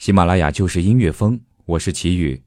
喜马拉雅就是音乐风，我是齐宇。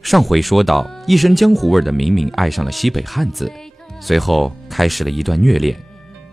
上回说到，一身江湖味的明明爱上了西北汉子，随后开始了一段虐恋。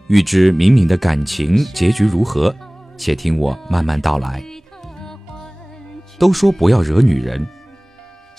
欲知明明的感情结局如何？且听我慢慢道来。都说不要惹女人，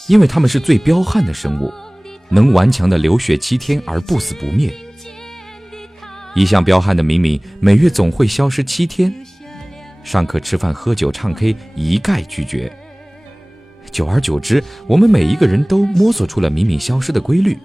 因为她们是最彪悍的生物，能顽强的流血七天而不死不灭。一向彪悍的敏敏，每月总会消失七天，上课、吃饭、喝酒、唱 K，一概拒绝。久而久之，我们每一个人都摸索出了敏敏消失的规律。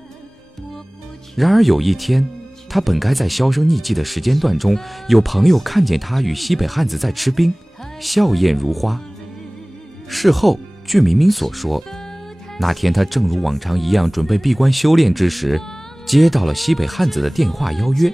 然而有一天，他本该在销声匿迹的时间段中，有朋友看见他与西北汉子在吃冰，笑靥如花。事后，据明明所说，那天他正如往常一样准备闭关修炼之时，接到了西北汉子的电话邀约，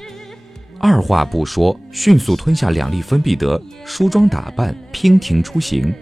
二话不说，迅速吞下两粒芬必得，梳妆打扮，娉婷出行。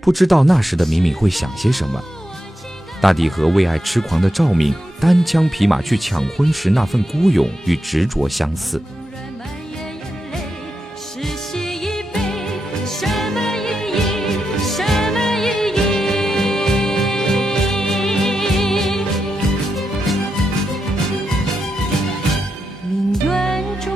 不知道那时的明明会想些什么。大抵和为爱痴狂的赵敏单枪匹马去抢婚时那份孤勇与执着相似。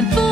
God.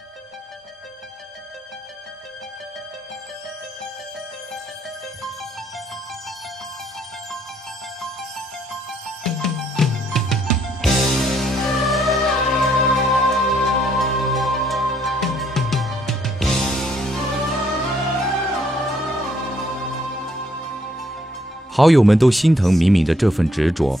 好友们都心疼敏敏的这份执着，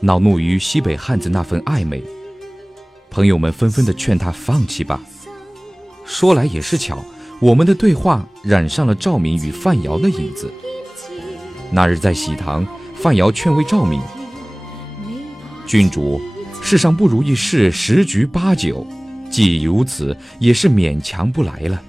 恼怒于西北汉子那份暧昧。朋友们纷纷的劝他放弃吧。说来也是巧，我们的对话染上了赵敏与范瑶的影子。那日在喜堂，范瑶劝慰赵敏：“郡主，世上不如意事十局八九，既如此，也是勉强不来了。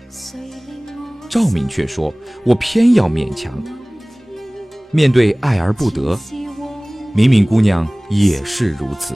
赵敏却说：“我偏要勉强。”面对爱而不得，敏敏姑娘也是如此。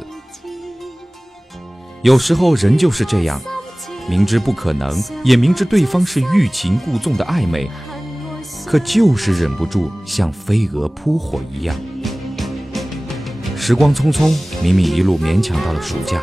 有时候人就是这样，明知不可能，也明知对方是欲擒故纵的暧昧，可就是忍不住像飞蛾扑火一样。时光匆匆，敏敏一路勉强到了暑假，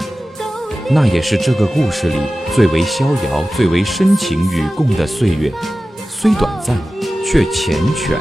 那也是这个故事里最为逍遥、最为深情与共的岁月，虽短暂，却缱绻。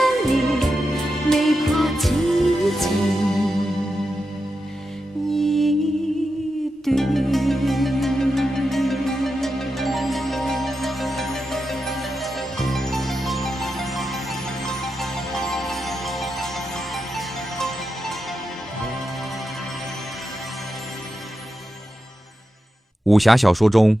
武侠小说中，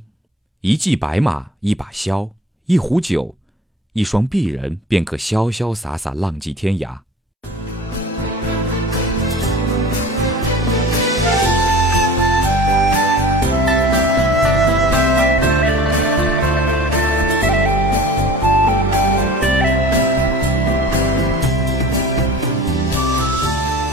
一骑白马，一把箫，一壶酒，一双璧人，便可潇潇洒洒浪迹天涯。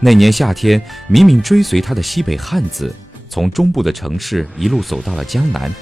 那年夏天，敏敏追随他的西北汉子，从中部的城市一路走到了江南，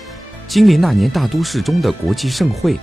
经历那年大都市中的国际盛会。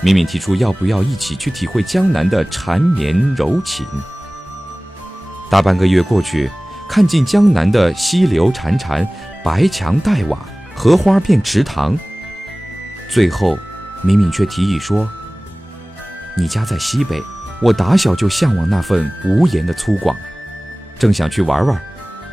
敏敏提出要不要一起去体会江南的缠绵柔情。大半个月过去，看尽江南的溪流潺潺，白墙黛瓦，荷花遍池塘。最后，敏敏却提议说：“你家在西北。”我打小就向往那份无言的粗犷，正想去玩玩，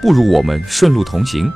不如我们顺路同行。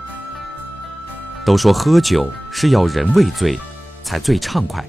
都说喝酒是要人未醉，才最畅快。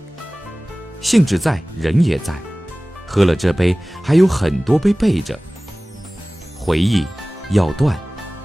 兴致在，人也在，喝了这杯，还有很多杯备着。回忆要断，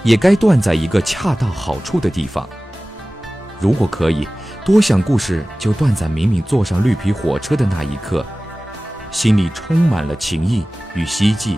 也该断在一个恰到好处的地方。如果可以，多想故事就断在明明坐上绿皮火车的那一刻。心里充满了情意与希冀，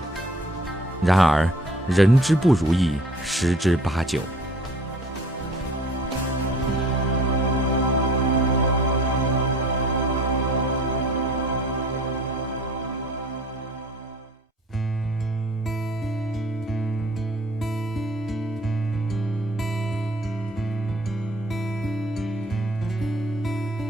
然而人之不如意十之八九。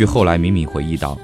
据后来敏敏回忆道，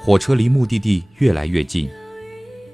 火车离目的地越来越近，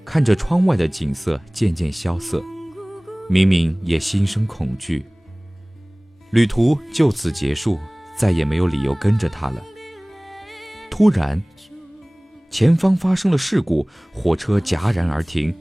看着窗外的景色渐渐萧瑟，明明也心生恐惧。旅途就此结束，再也没有理由跟着他了。突然，前方发生了事故，火车戛然而停，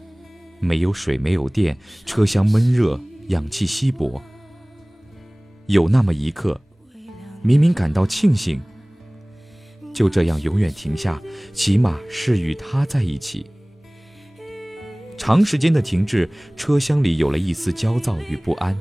没有水，没有电，车厢闷热，氧气稀薄。有那么一刻，明明感到庆幸。就这样永远停下，起码是与他在一起。长时间的停滞，车厢里有了一丝焦躁与不安，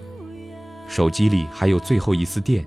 手机里还有最后一丝电。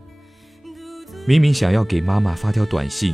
明明想要给妈妈发条短信，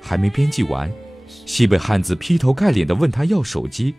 还没编辑完，西北汉子劈头盖脸的问他要手机，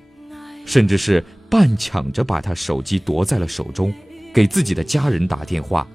甚至是半抢着把他手机夺在了手中，给自己的家人打电话。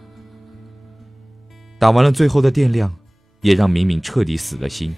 打完了最后的电量。也让敏敏彻底死了心。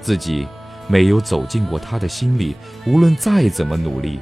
自己没有走进过他的心里，无论再怎么努力，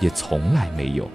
也从来没有。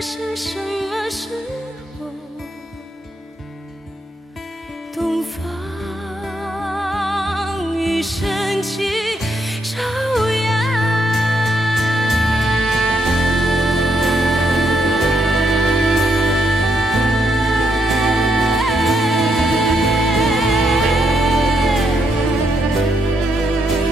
是什么？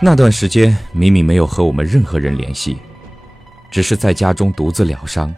那段时间，明明没有和我们任何人联系，只是在家中独自疗伤。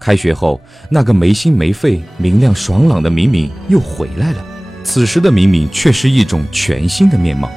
开学后，那个没心没肺、明亮爽朗的明明又回来了。此时的明明却是一种全新的面貌。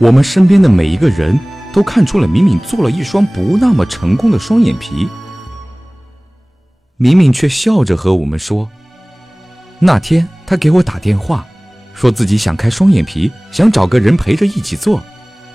我们身边的每一个人都看出了明明做了一双不那么成功的双眼皮。明明却笑着和我们说：“那天他给我打电话，说自己想开双眼皮，想找个人陪着一起做。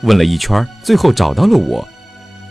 问了一圈，最后找到了我，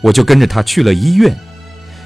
我就跟着他去了医院。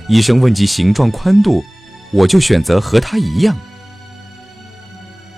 医生问及形状宽度，我就选择和他一样。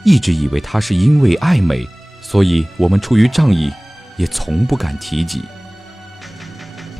一直以为他是因为爱美，所以我们出于仗义，也从不敢提及。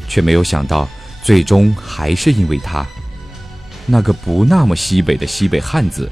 却没有想到，最终还是因为他。”那个不那么西北的西北汉子，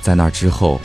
在那之后，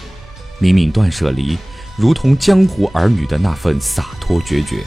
敏敏断舍离，如同江湖儿女的那份洒脱决绝。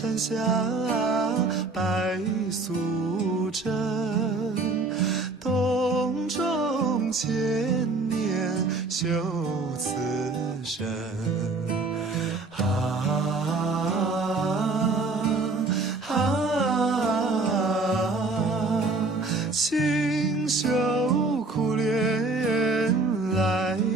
山下白素贞，洞中千年修此身。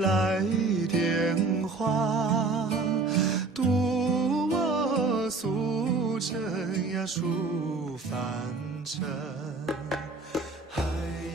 来点化，渡我俗尘呀出凡尘。嗨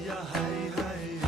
呀嗨嗨哟。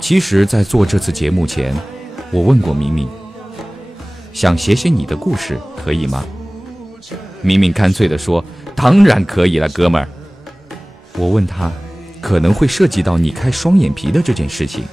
其实，在做这次节目前，我问过明明，想写写你的故事，可以吗？明明干脆的说：“当然可以了，哥们儿。”我问他，可能会涉及到你开双眼皮的这件事情。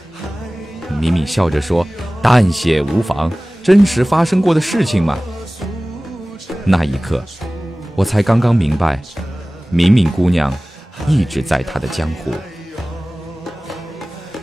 明明笑着说：“但写无妨，真实发生过的事情嘛。”那一刻，我才刚刚明白，敏敏姑娘一直在她的江湖。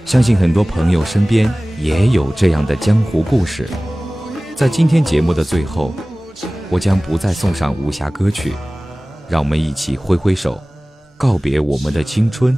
相信很多朋友身边也有这样的江湖故事。在今天节目的最后，我将不再送上武侠歌曲，让我们一起挥挥手，告别我们的青春，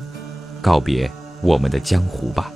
告别我们的江湖吧。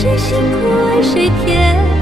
谁辛苦为谁甜？